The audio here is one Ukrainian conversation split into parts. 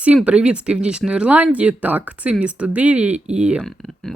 Всім привіт з Північної Ірландії. Так, це місто Дері, і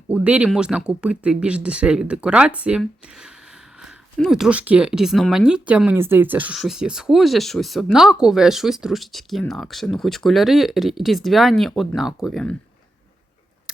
у Дері можна купити більш дешеві декорації. Ну і трошки різноманіття. Мені здається, що щось є схоже, щось однакове, а щось трошечки інакше. Ну, хоч кольори різдвяні однакові.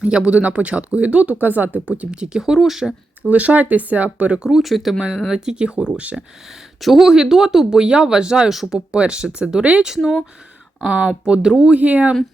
Я буду на початку гідоту казати, потім тільки хороше. Лишайтеся, перекручуйте мене на тільки хороше. Чого гідоту? Бо я вважаю, що, по-перше, це доречно. А по-друге,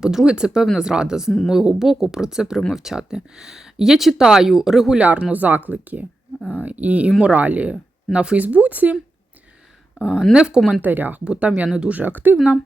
по-друге, це певна зрада з мого боку про це примовчати. Я читаю регулярно заклики е, і, і моралі на Фейсбуці, е, не в коментарях, бо там я не дуже активна,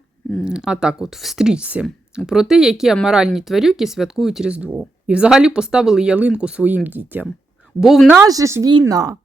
а так, от в стрічці, про те, які аморальні тварюки святкують Різдво. І взагалі поставили ялинку своїм дітям. Бо в нас же ж війна.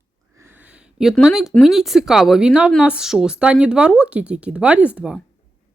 І от мені, мені цікаво, війна в нас що, останні два роки тільки? Два різдва?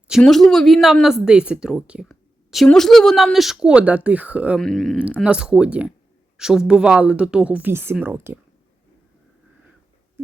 Чи, можливо, війна в нас 10 років? Чи, можливо, нам не шкода тих ем, на Сході, що вбивали до того 8 років?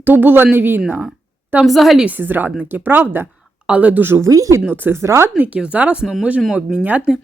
То була не війна. Там взагалі всі зрадники, правда? Але дуже вигідно цих зрадників зараз ми можемо обміняти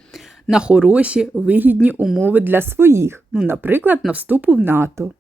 на хороші вигідні умови для своїх. Ну, наприклад, на вступу в НАТО.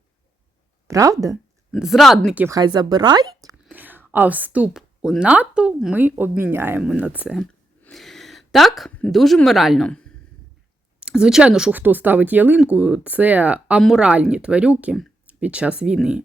Правда? Зрадників хай забирають, а вступ у НАТО ми обміняємо на це. Так, дуже морально. Звичайно, що хто ставить ялинку, це аморальні тварюки під час війни.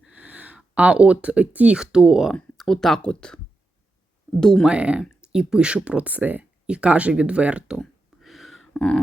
А от ті, хто отак от думає і пише про це, і каже відверто,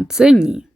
це ні.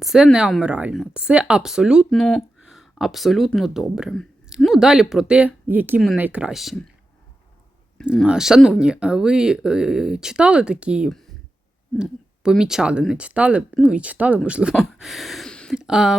Це не аморально. Це абсолютно, абсолютно добре. Ну, далі про те, які ми найкращі. Шановні, ви е, читали такі, ну, помічали, не читали, ну і читали, можливо.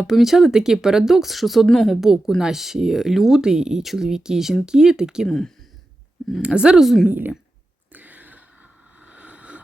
Помічали такий парадокс, що з одного боку наші люди, і чоловіки, і жінки такі, ну, зарозумілі.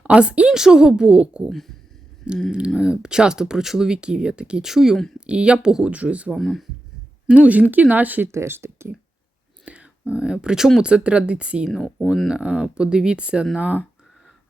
А з іншого боку, часто про чоловіків я таке чую, і я погоджуюсь з вами. Ну, жінки наші теж такі. Е, Причому це традиційно. Он, е, подивіться на,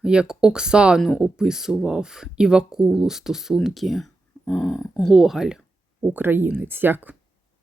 як Оксану описував і Вакулу стосунки е, Гоголь, українець. Як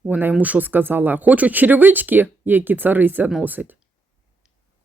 вона йому що сказала? Хочу черевички, які цариця носить.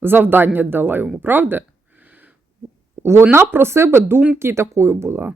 Завдання дала йому, правда? Вона про себе думки такою була.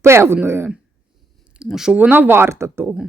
Певною, що вона варта того.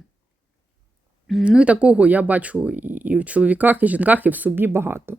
Ну і такого я бачу і в чоловіках, і в жінках, і в собі багато.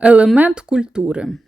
Елемент культури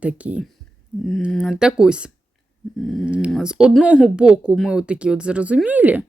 такий. Так ось, з одного боку, ми отакі от зрозумілі,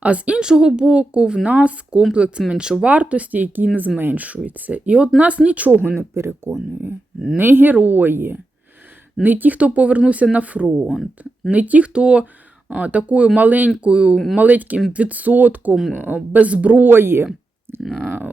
а з іншого боку, в нас комплекс меншовартості, який не зменшується. І от нас нічого не переконує. Не герої, не ті, хто повернувся на фронт, не ті, хто такою маленькою, маленьким відсотком без зброї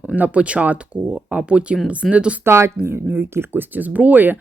на початку, а потім з недостатньою кількістю зброї,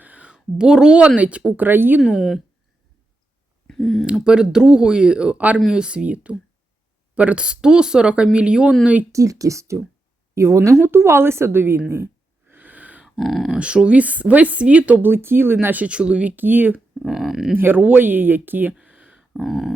боронить Україну перед Другою е, армією світу, перед 140 мільйонною кількістю. І вони готувалися до війни. Що весь, світ облетіли наші чоловіки, герої, які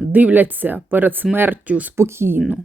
дивляться перед смертю спокійно.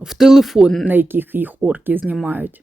В телефон, на яких їх орки знімають.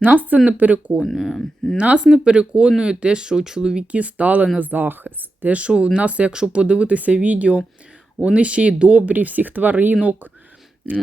Нас це не переконує. Нас не переконує те, що чоловіки стали на захист. Те, що у нас, якщо подивитися відео, вони ще й добрі, всіх тваринок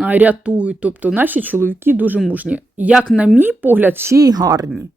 рятують. Тобто наші чоловіки дуже мужні. Як, на мій погляд, ще й гарні.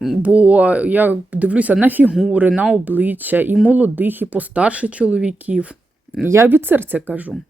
Бо я дивлюся на фігури, на обличчя і молодих, і постарше чоловіків. Я від серця кажу.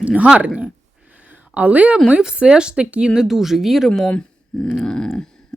Гарні. Але ми все ж таки не дуже віримо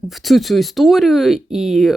в цю цю історію. І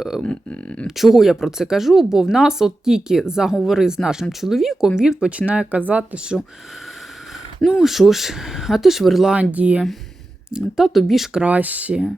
чого я про це кажу? Бо в нас от тільки заговори з нашим чоловіком, він починає казати, що ну що ж, а ти ж в Ірландії, та тобі ж краще.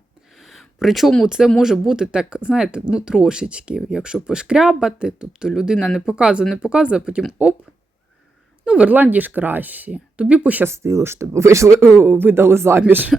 Причому це може бути так, знаєте, ну трошечки, якщо пошкрябати, тобто людина не показує, не показує, а потім оп. Ну, в Ірландії ж краще. Тобі пощастило, що тебе вийшли, видали заміж.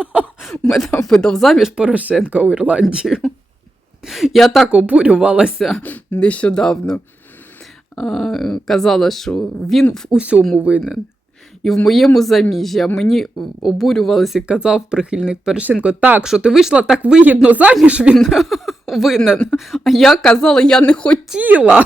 Мене видав заміж Порошенка у Ірландію. Я так обурювалася нещодавно. Казала, що він в усьому винен. І в моєму заміжжі, а мені обурювалося і казав прихильник Порошенко, так, що ти вийшла так вигідно заміж, він винен. А я казала, я не хотіла.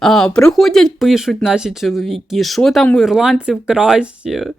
А, Приходять, пишуть наші чоловіки, що там у ірландців краще.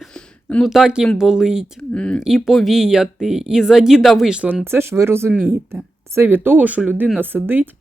Ну, так їм болить, і повіяти, і за діда вийшла. Ну, це ж ви розумієте. Це від того, що людина сидить,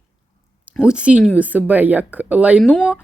оцінює себе як лайно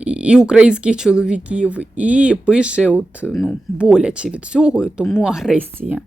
і українських чоловіків, і пише от, ну, боляче від цього, і тому агресія.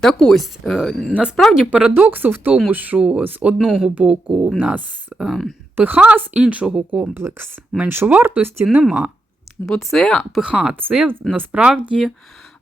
Так ось, е, насправді парадоксу в тому, що з одного боку в нас е, пиха, з іншого комплекс меншовартості нема. Бо це пиха, це насправді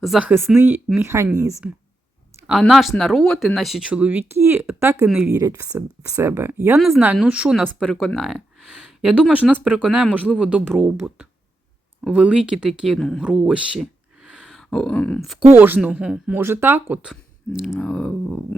захисний механізм. А наш народ і наші чоловіки так і не вірять в себе-. Я не знаю, ну що нас переконає. Я думаю, що нас переконає, можливо, добробут, великі такі ну, гроші. В кожного, може так, от е,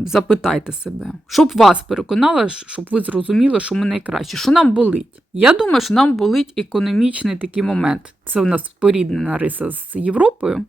запитайте себе, щоб вас переконало, щоб ви зрозуміли, що ми найкраще. Що нам болить? Я думаю, що нам болить економічний такий момент. Це у нас споріднена риса з Європою.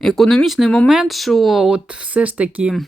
Економічний момент, що от все ж таки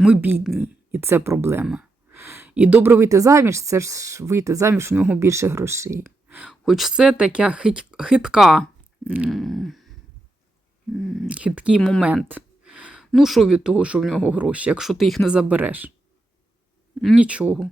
ми бідні, і це проблема. І добре вийти заміж, це ж вийти заміж, у нього більше грошей. Хоч це така хитка, хиткий момент. Ну, що від того, що в нього гроші, якщо ти їх не забереш? Нічого.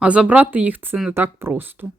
А забрати їх це не так просто.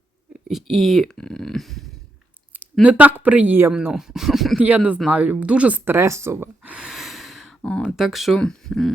І не так приємно. Я не знаю, дуже стресово. Так що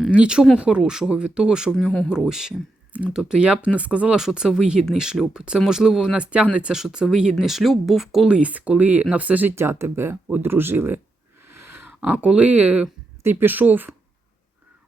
нічого хорошого від того, що в нього гроші. Ну, Тобто я б не сказала, що це вигідний шлюб. Це, можливо, в нас тягнеться, що це вигідний шлюб був колись, коли на все життя тебе одружили. А коли ти пішов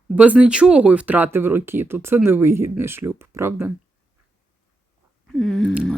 без нічого і втратив роки, то це невигідний шлюб, правда?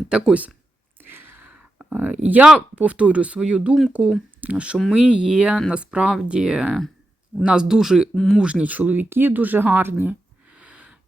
Так ось. Е, Я повторю свою думку, що ми є насправді, у нас дуже мужні чоловіки, дуже гарні,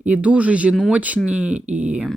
і дуже жіночні, і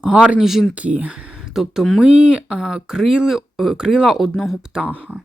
гарні жінки. Тобто ми е, крили, е, крила одного птаха,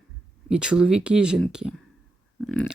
і чоловіки, і жінки.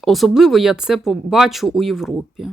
Особливо я це побачу у Європі.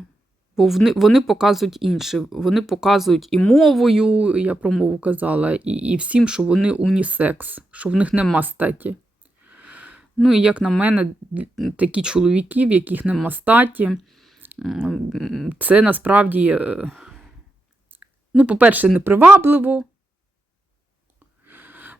Бо вони, показують інше. Вони показують і мовою, я про мову казала, і, і всім, що вони унісекс, що в них нема статі. Ну, і як на мене, такі чоловіки, в яких нема статі, це насправді, е, ну, по-перше, непривабливо.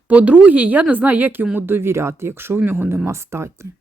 По-друге, я не знаю, як йому довіряти, якщо в нього нема статі.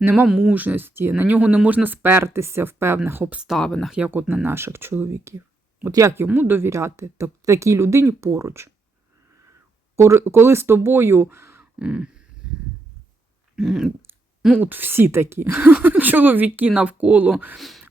Нема мужності, на нього не можна спертися в певних обставинах, як от на наших чоловіків. От як йому довіряти такій людині поруч? Коли з тобою ну, от всі такі чоловіки навколо,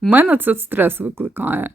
в мене це стрес викликає.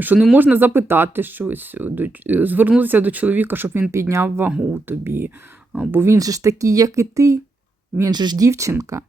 Що не можна запитати щось, до- звернутися до чоловіка, щоб він підняв вагу тобі. Бо він же ж такий, як і ти, він же ж дівчинка.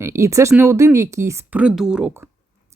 І це ж не один якийсь придурок,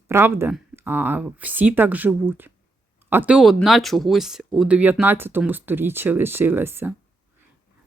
правда? А всі так живуть. А ти одна чогось у 19 сторіччі лишилася.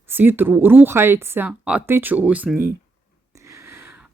Світ рухається, а ти чогось ні.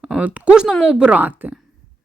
От Кожному обирати.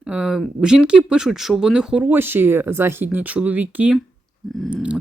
Е, Жінки пишуть, що вони хороші західні чоловіки,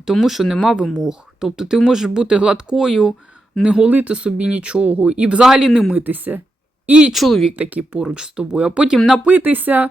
тому що нема вимог. Тобто ти можеш бути гладкою, не голити собі нічого і взагалі не митися. І чоловік такий поруч з тобою, а потім напитися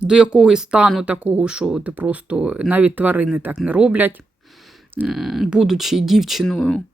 до якогось стану такого, що ти просто навіть тварини так не роблять, будучи дівчиною.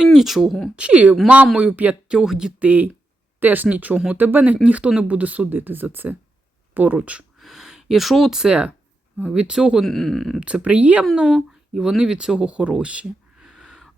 І нічого. Чи мамою п'ятьох дітей. Теж нічого. Тебе не- ніхто не буде судити за це поруч. І що це? Від цього це приємно, і вони від цього хороші.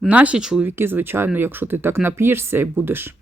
Наші чоловіки, звичайно, якщо ти так нап'єшся і будеш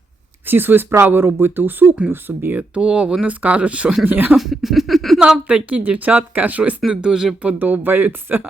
всі свої справи робити у сукню собі, то вони скажуть, що ні, нам такі дівчатка щось не дуже подобаються.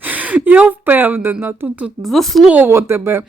Я впевнена, тут, тут за слово тебе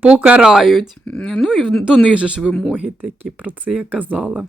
покарають. Ну і до них же ж вимоги такі, про це я казала.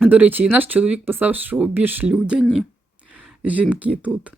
До речі, і наш чоловік писав, що більш людяні жінки тут.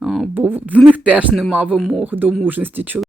Бо в них теж нема вимог до мужності чоловіка.